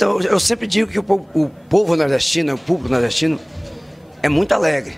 Então, eu sempre digo que o povo, o povo nordestino, o público nordestino, é muito alegre.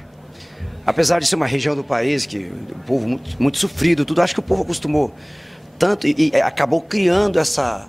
Apesar de ser uma região do país que o povo muito, muito sofrido, tudo, acho que o povo acostumou tanto e, e acabou criando essa,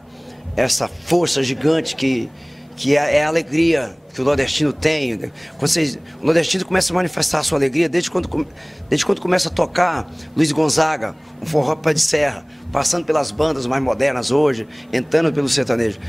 essa força gigante que, que é, é a alegria que o nordestino tem. Vocês, o nordestino começa a manifestar a sua alegria desde quando, desde quando começa a tocar Luiz Gonzaga, um forró pé de serra, passando pelas bandas mais modernas hoje, entrando pelo sertanejo.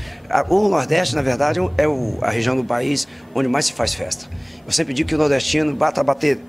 O Nordeste, na verdade, é o, a região do país onde mais se faz festa. Eu sempre digo que o nordestino bata a bater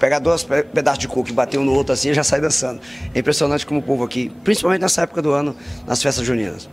pegar dois pedaços de coco e bater um no outro assim e já sai dançando. É impressionante como o povo aqui, principalmente nessa época do ano, nas festas juninas.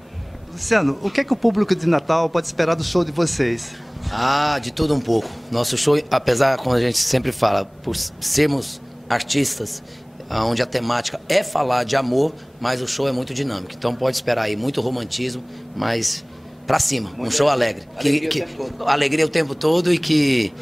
Luciano, o que é que o público de Natal pode esperar do show de vocês? Ah, de tudo um pouco. Nosso show, apesar, como a gente sempre fala, por sermos artistas, onde a temática é falar de amor, mas o show é muito dinâmico. Então pode esperar aí muito romantismo, mas pra cima, um show alegre. Alegria que, o tempo todo. alegria o tempo todo e que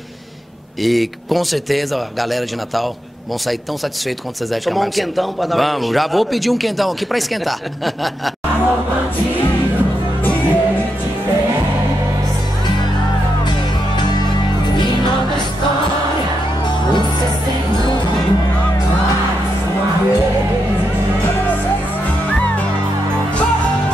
e com certeza a galera de Natal vão sair tão satisfeitos quanto vocês devem Tomar um quentão pra dar uma Vamos, já relaxada. vou pedir um quentão aqui pra esquentar.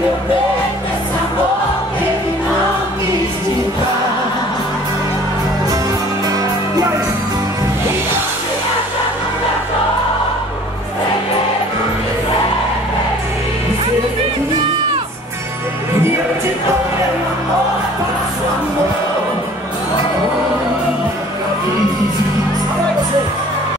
you.